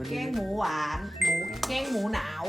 วันแกนี้งหมูหวาน หมูแกงหมูหนาว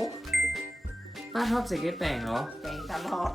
ป้าชอบใส่แกงแป้งเหรอแบ่งตลอด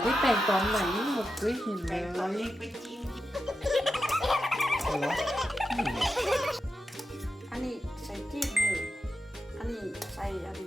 เฮ้ยแป้งตอนไหนหมดเฮ้ยเห็นเลแบ่ยงตอนเล็กไปจิ้มเอาเหรออืมอันนี้ใส่จิ้มเลยอันนี้ใส่อัน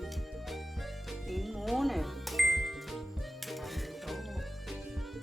ตีนหมูเนี่ย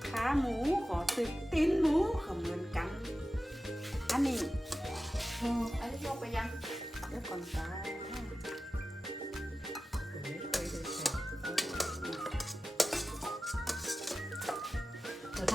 ขาหมูขอติดตีนหมูก็เหมือนกัน อันนี้อืมอันนี้ยกไปยัง เดี๋ยวก่อนจ้า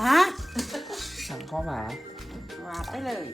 ฮะสั่งข้าวหมาว่าไปเลย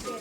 เทศ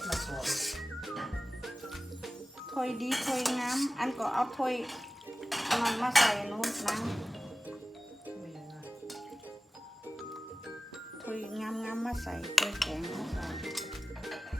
มาก่อนถ้วยดีถ้วยงามอันก็เอาถ้วยอันนั้นมาใส่นู้นนั่งถ้วยงามงามๆมาใส่ถ้วยแกงมาใส่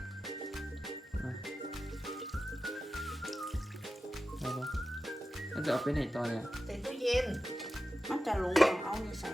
เอาเหรอแล้วจะเอาไปไหนต่อเนี่ยใส่ตู้เย็นมันจะลงเอาเอานี่ใส่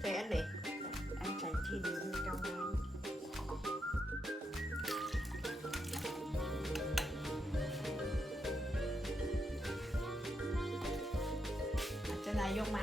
ใส่อันไหนอันใส่ที่ดีที่เจ้าไว้อาจจะนายกมา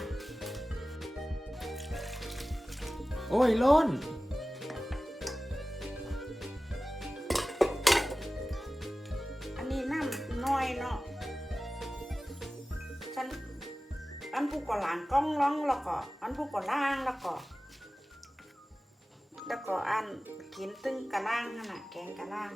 โอ้ยล้นอัน อันผู้ก่อหลานกล้องร้องแล้วก็อันผู้ก่อล่างแล้วก็ แล้วก็อันกินตึ้งกะล่างนั่นน่ะแกงกะล่าง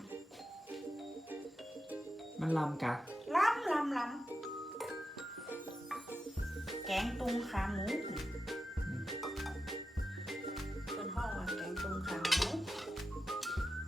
มันลำกะล้ำล้ำล้ำแกงตุงขาหมูเป็นห้องว่าแกงตุงขาหมู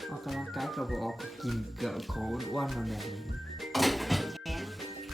ออกกำลังกายกับบอกออกกินเกือบของอ้วนๆมาแบบนี้แกง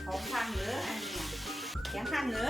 ของภาคเหนืออันเนี้ย แกงภาคเหนือ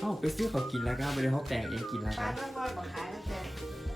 เอ้าไปซื้อเขากินแล้วก็ไปเลยเขาแต่งเองกินแล้วป้ากันน้อยๆก็ขายตั้งแต่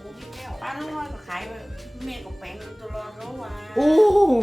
หมูพี่แก้วป้าน้อยๆก็ขายไปเมฆก็แปลงตลอดรู้ว่าโอ้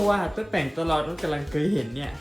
ว่าตั้งแต่งตลอดตั้งกำลังเคยเห็นเนี่ย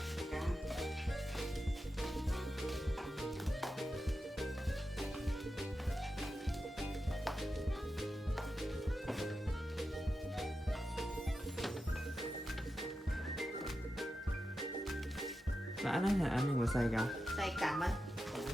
แล้วอันนั้นหาอันหนึ่งมาใส่กันใส่กากมัน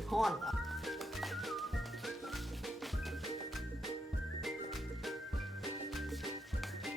ห้อนก่อน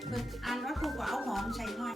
เพิ่นอันว่าครูก็เอาหอมใส่หน่อย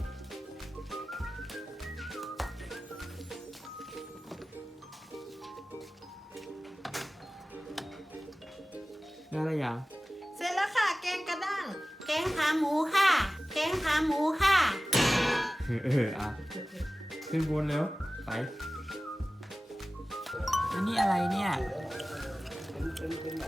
ได้อะไรยังเสร็จแล้วค่ะ แกงกระด้าง แกงขาหมูค่ะ แกงขาหมูค่ะ เออเอออะขึ้นบนเร็ว ไปอันนี้อะไรเนี่ย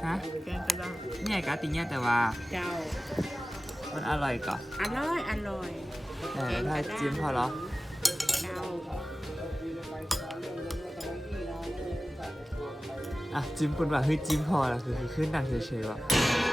ฮะ แกงกระด้างเนี่ยกาติเนี่ยแต่ว่า เจ้า มันอร่อยก่อนอร่อย อร่อยเออถ้าจิ้มพอเหรอ เจ้าอะจิ้มคนว่าเฮ้ยจิ้มพอแล้วคือคือขึ้นดังเฉยๆว่ะอะ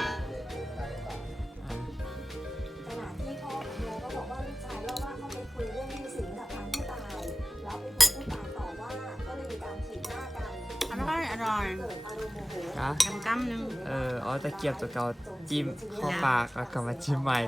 อร่อย อร่อยเกิดอารมณ์โมโหกะกำกำหนึ่งเออเอาตะเกียบตัวเก่าจิ้มเข้าปากแล้วกลับมาจิ้มใหม่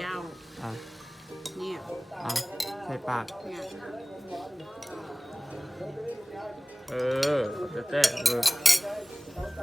เจ้าอะเนี่ยอะใส่ปาก เนี่ยเออเดี๋ยวเต้เออ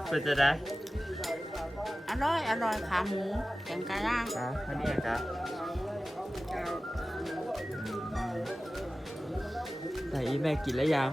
เป็นจะได้อร่อย อร่อย ขาหมูแกงกะย่างกะอันนี้กะเจ้าไหนอีแม่กินแล้วยัง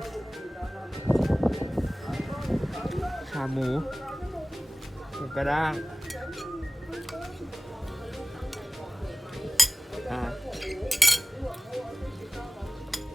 ขาหมูหมูกระด้างอะ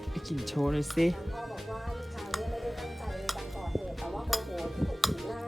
ไปกินโชว์หน่อยสิพ่อบอกว่าลูกชายเนี่ยไม่ได้ตั้งใจในการก่อเหตุแต่ว่าโมโหที่ถูกถีบหน้า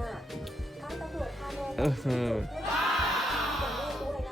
ทางตำรวจพาโนเออเออ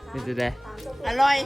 เป็นเป็นด้วยจะได้นะคะอร่อย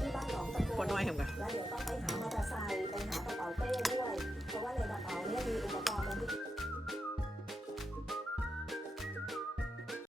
ที่บ้านหนองตะคนน้อยเห็นไหมแล้วเดี๋ยวต้องไปหามอเตอร์ไซค์ไปหากระเป๋าเป้